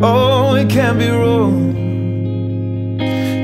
Oh, it can be wrong.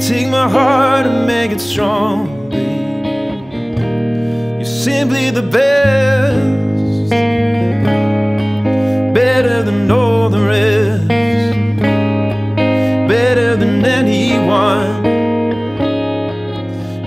Take my heart and make it strong. You're simply the best, better than all the rest, better than anyone,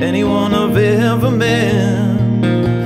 anyone I've ever met.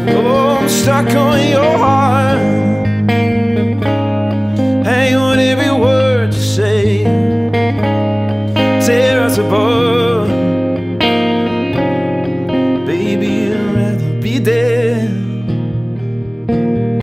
Oh, I'm stuck on your heart. impossible.